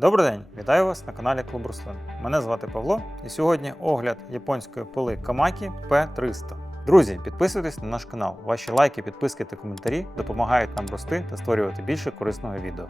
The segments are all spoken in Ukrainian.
Добрий день, вітаю вас на каналі Клуб Руслин. Мене звати Павло, і сьогодні огляд японської пили Камакі P300. Друзі, підписуйтесь на наш канал. Ваші лайки, підписки та коментарі допомагають нам рости та створювати більше корисного відео.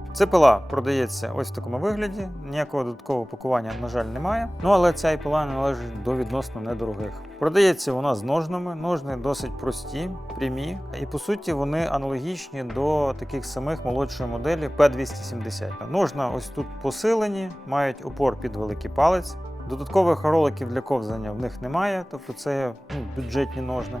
Ця пила продається ось в такому вигляді. Ніякого додаткового пакування, на жаль, немає. Ну але ця і пила належить до відносно недорогих. Продається вона з ножнами. Ножни досить прості, прямі, і по суті вони аналогічні до таких самих молодшої моделі P270. Ножна ось тут посилені, мають опор під великий палець. Додаткових роликів для ковзання в них немає, тобто це ну, бюджетні ножни.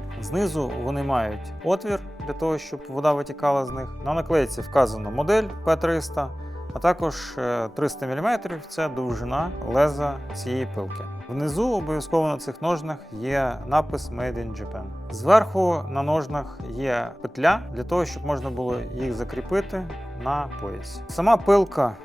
Знизу вони мають отвір для того, щоб вода витікала з них. На наклейці вказано модель P300, а також е, 300 мм це довжина леза цієї пилки. Внизу обов'язково на цих ножнах є напис Made in Japan. Зверху на ножнах є петля для того, щоб можна було їх закріпити на поясі. Сама пилка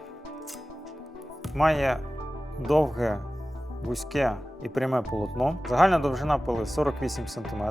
має довге вузьке і пряме полотно. Загальна довжина пили 48 см,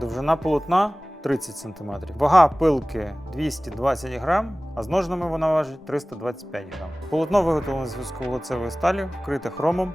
довжина полотна 30 см. Вага пилки 220 грам, а з ножнами вона важить 325 грам. Полотно виготовлене з високоволоцевої сталі, вкрите хромом,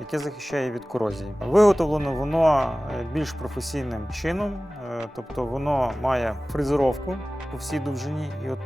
яке захищає від корозії. Виготовлено воно е, більш професійним чином, е, тобто воно має фрезеровку по всій довжині. І от,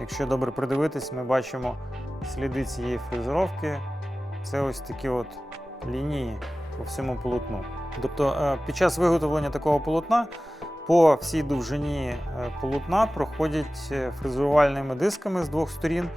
якщо добре придивитись, ми бачимо сліди цієї фрезеровки. Це ось такі от лінії по всьому полотну. Тобто е, під час виготовлення такого полотна по всій довжині е, полотна проходять е, фрезерувальними дисками з двох сторін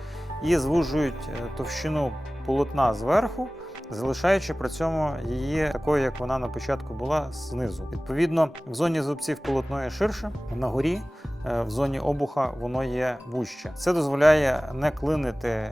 і звужують товщину полотна зверху, залишаючи при цьому її такою, як вона на початку була знизу. Відповідно, в зоні зубців полотно є ширше, на горі в зоні обуха воно є вужче. Це дозволяє не клинити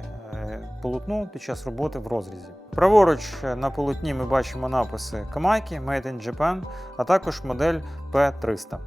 полотну під час роботи в розрізі. Праворуч е, на полотні ми бачимо написи Kamaki, Made in Japan, а також модель P300.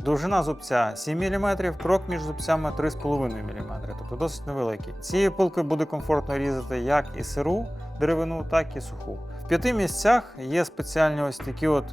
Довжина зубця 7 мм, крок між зубцями 3,5 мм, тобто досить невеликий. Цією пилкою буде комфортно різати як і сиру деревину, так і суху. В п'яти місцях є спеціальні ось такі от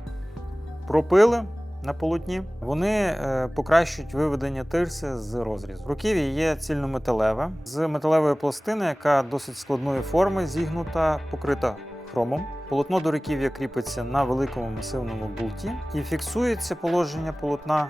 пропили на полотні. Вони е, покращують виведення тирси з розрізу. Руків'я є цільнометалеве з металевої пластини, яка досить складної форми, зігнута, покрита хромом. Полотно до руків'я кріпиться на великому масивному болті і фіксується положення полотна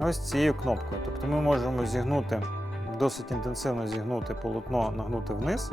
ось цією кнопкою. Тобто ми можемо зігнути, досить інтенсивно зігнути полотно, нагнути вниз.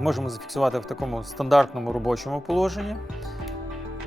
Можемо зафіксувати в такому стандартному робочому положенні.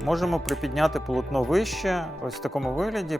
Можемо припідняти полотно вище, ось в такому вигляді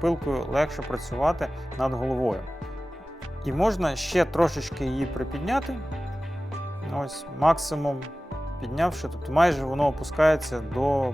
пилкою легше працювати над головою. І можна ще трошечки її припідняти. Ось максимум піднявши, тобто майже воно опускається до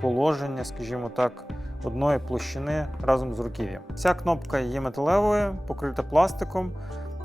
положення, скажімо так, одної площини разом з руків'ям. Ця кнопка є металевою, покрита пластиком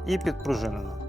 і підпружинена.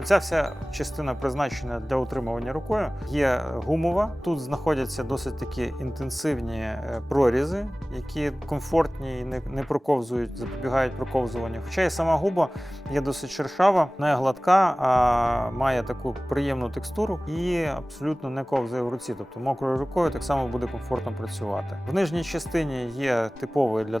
Оця вся частина призначена для утримування рукою. Є гумова. Тут знаходяться досить такі інтенсивні е, прорізи, які комфортні і не проковзують, запобігають проковзуванню. Хоча і сама губа є досить шершава, не гладка, а має таку приємну текстуру і абсолютно не ковзає в руці. Тобто мокрою рукою так само буде комфортно працювати. В нижній частині є типовий для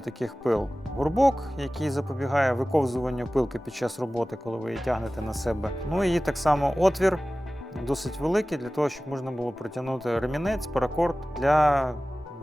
таких пил горбок, який запобігає виковзуванню пилки під час роботи, коли ви її тягнете на себе. Ну і так само отвір досить великий для того, щоб можна було протягнути ремінець, паракорд для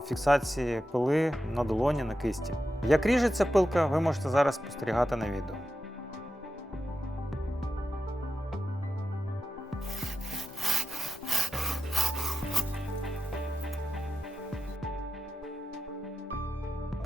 фіксації пили на долоні на кисті. Як ріжеться пилка, ви можете зараз спостерігати на відео.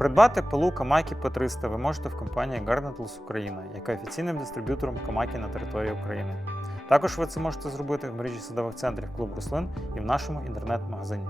Придбати пилу Камакі P300 ви можете в компанії Gardenetools Україна, яка є офіційним дистриб'ютором Камакі на території України. Також ви це можете зробити в мережі садових центрів Клуб Рослин і в нашому інтернет-магазині.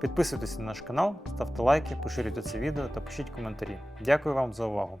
Підписуйтесь на наш канал, ставте лайки, поширюйте це відео та пишіть коментарі. Дякую вам за увагу!